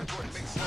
A man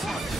to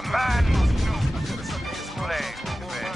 play with.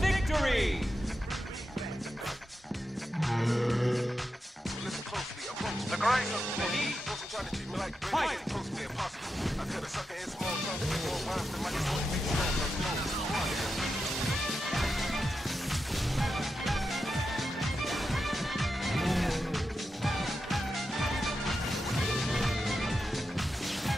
Victory! The great! Catch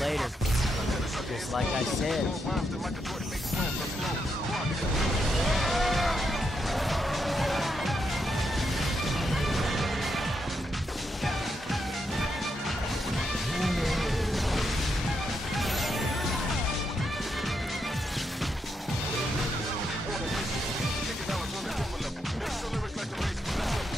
later. Just like I said.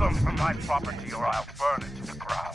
Them from my property or I'll burn it to the ground.